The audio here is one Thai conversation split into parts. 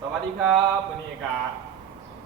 สวัสดีครับวันนี้ก็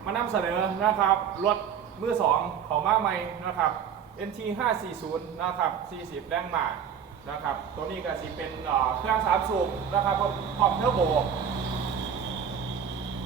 มานำเสนอนะครับรถมือสองของมาใหม่นะครับ NT 540นะครับ40แรงม้านะครับ ตัวนี้ก็สิเป็นเอ่อเครื่องสามสูบนะครับพร้อมเทอร์โบ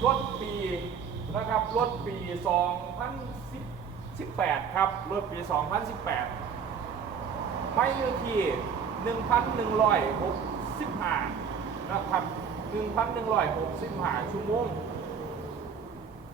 รถปีนะครับรถปี 2018 ครับรถปี 2018 ไม่อยู่ที่ 1,165นะครับ 1,165ชั่วโมง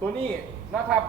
ตัวนี้นะครับ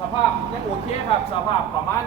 สภาพยังโอเคครับ สภาพประมาณ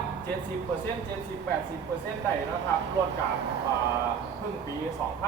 70% 70-80%ได้นะครับรวดกับเอ่อเพิ่งปี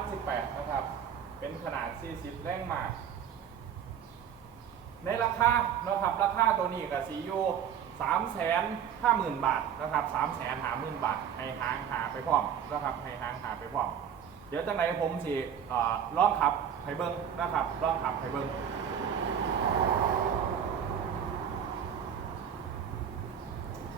2018 นะครับ เป็นขนาด 40 แรงม้าในราคานะครับ ราคาตัวนี้กับซียูสามแสนห้าหมื่นบาทนะครับสามแสนหาหมื่นบาทให้หางหาไปพร้อมนะครับให้หางหาไปพร้อม เดี๋ยวจังไหนผมสิเอ่อลองขับให้เบิ้งนะครับลองขับให้เบิ้ง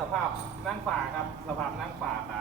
สภาพนั่งฝาครับ สภาพนั่งฝาอะ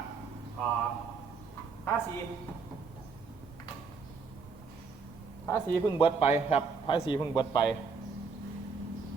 เอ่อภาษีภาษีเพิ่งเบิดไปครับภาษีเพิ่งเบิดไป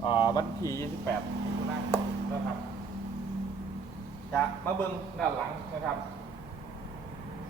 อ่อวันที่28มิถุนายนนะครับจะมาเบิ้งด้านหลังนะครับ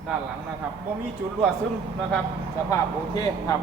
ด้านหลังนะครับบ่มีจุดรั่วซึมนะครับ สภาพโอเคครับ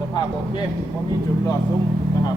สภาพโอเคบ่มีจุดรั่วซึมนะครับ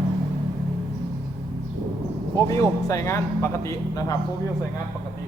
โฟวิวใส่งานปกตินะครับโฟวิวใส่งานปกติ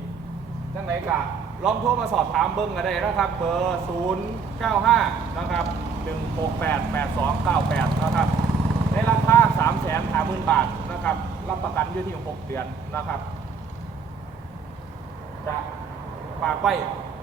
จังไหนกะลองโทรมาสอบถามเบิ้งกันได้นะครับ เบอร์ 095 นะครับ 168 8298 นะครับ ในราคา3 5 0 0 0 0 บาทนะครับ รับประกันอยู่ที่ 6 เดือนนะครับ จะฝากไว้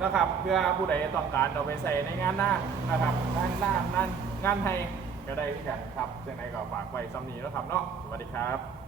นะครับ เพื่อผู้ใดต้องการเอาไปใส่ในงานหน้านะครับ งานหน้างานงานให้ก็ได้ที่กันครับจังไหนก็ฝากไว้ซ้ำนี้แล้วครับเนาะ สวัสดีครับ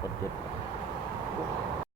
กดหยุด